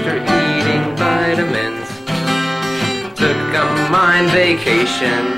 after eating vitamins. Took a mind vacation.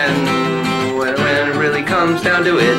And when it really comes down to it,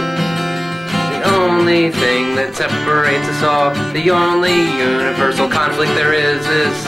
the only thing that separates us all, the only universal conflict there is, is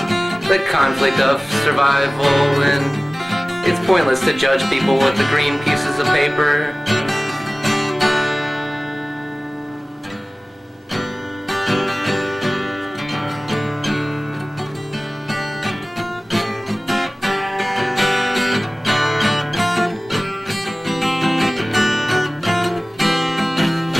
the conflict of survival. And it's pointless to judge people with the green pieces of paper.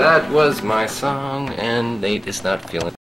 That was my song, and Nate is not feeling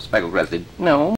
Speckled Red. No.